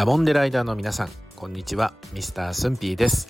ダモンデライダーの皆さんこんにちは。ミスタースンピーです。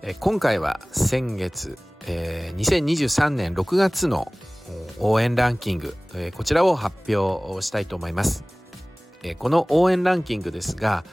え今回は先月、えー、2023年6月の応援ランキング、えー、こちらを発表したいと思います、えー、この応援ランキングですが、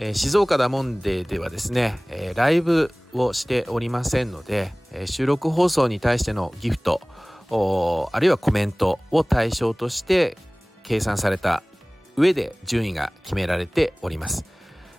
えー、静岡ダモンデーではですね、えー、ライブをしておりませんので、えー、収録放送に対してのギフトあるいはコメントを対象として計算された上で順位が決められております。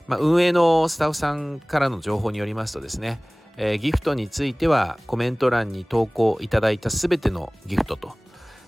まあ、運営のスタッフさんからの情報によりますとですね、えー、ギフトについてはコメント欄に投稿いただいた全てのギフトと、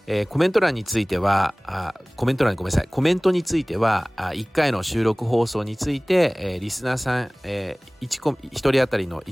えー、コメント欄についてはあコメント欄ごめんなさいコメントについてはあ1回の収録放送について、えー、リスナーさん、えー、1, 1人当たりの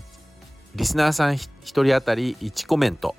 リスナーさん1人当たり1コメント、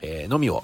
えー、のみを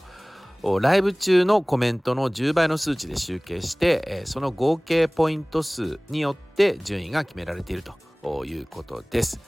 ライブ中のコメントの10倍の数値で集計してその合計ポイント数によって順位が決められているということです。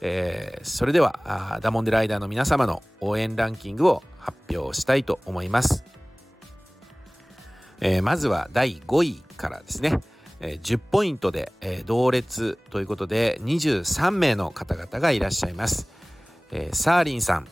えー、それではダモンデライダーの皆様の応援ランキングを発表したいと思います。えー、まずは第5位からですね。えー、10ポイントで、えー、同列ということで23名の方々がいらっしゃいます。えー、サーリンさん、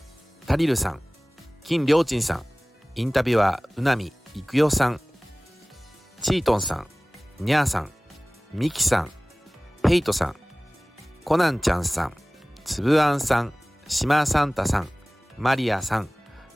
タリルさん、金良鎮さん、インタビュアーうなみいくよさんチートンさんにゃーさんミキさんヘイトさんコナンちゃんさんつぶあんさんしまサンタさんマリアさん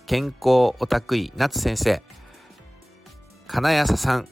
健康オタクイ夏先生金谷ささん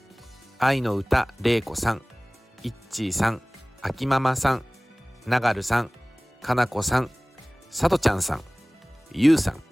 愛の歌れいこさんいっちーさんあきママさんながるさんかなこさんさとちゃんさんゆうさん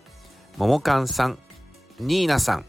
ももかんさんニーナさん、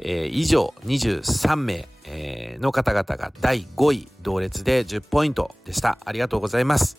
えー、以上23名、えー、の方々が第5位同列で10ポイントでした。ありがとうございます、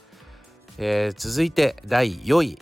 えー、続いて第4位、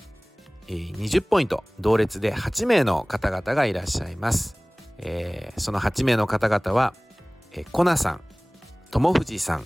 えー、20ポイント同列で8名の方々がいらっしゃいます、えー、その8名の方々は、えー、コナさん友藤さん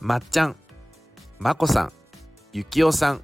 まっちゃんまこさんゆきおさん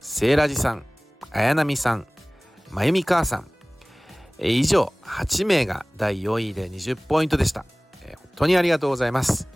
せいらじさん綾波さんまゆみ母さん以上8名が第4位で20ポイントでした、え本当にありがとうございます、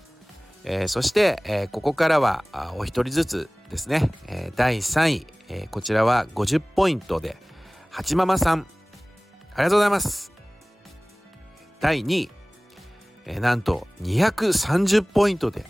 えそして、えここからはお一人ずつですね、え第3位、えこちらは50ポイントで八ママさん。ありがとうございます。第2位、えなんと230ポイントで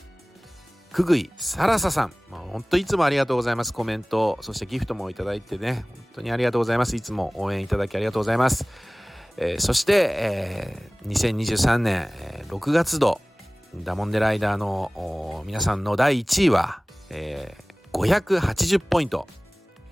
くぐいサラサさん、まあ、本当いつもありがとうございます。コメントそしてギフトもいただいてね。本当にありがとうございます。いつも応援いただきありがとうございます。えー、そして、えー、2023年、えー、6月度ダモンデライダーの皆さんの第1位は、えー、580ポイント、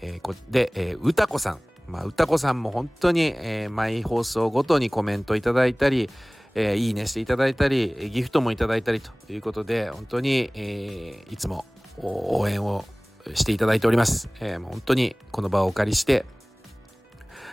えー、で、えー、歌子さん。まあ、歌子さんも本当に、えー、毎放送ごとにコメントいただいたり、えー、いいねしていただいたりギフトもいただいたりということで本当に、えー、いつも応援をしていただいております、えー、本当にこの場をお借りして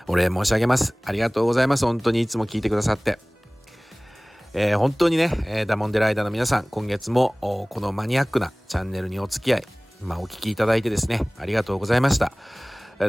お礼申し上げます。ありがとうございます。本当にいつも聞いてくださって。えー、本当にね、え、ダモンデライダーの皆さん、今月もこのマニアックなチャンネルにお付き合い、まあ、お聞きいただいてですね、ありがとうございました。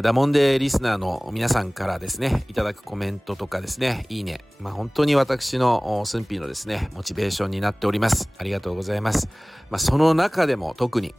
ダモンデリスナーの皆さんからですね、いただくコメントとかですね、いいね、まあ、本当に私のスンピーのですね、モチベーションになっております。ありがとうございます。まあ、その中でも特に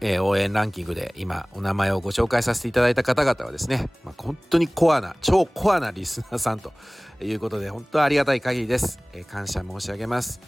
えー、応援ランキングで今お名前をご紹介させていただいた方々はですね、まあ、本当にコアな超コアなリスナーさんということで本当ありがたい限りです、えー、感謝申し上げます、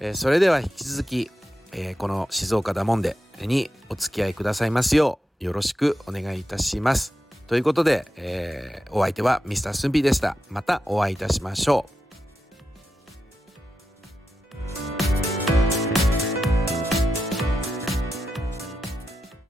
えー、それでは引き続き、えこの静岡だもんでにお付き合いくださいますようよろしくお願いいたします。ということで、えお相手はミスタースンピーでした。またお会いいたしましょう。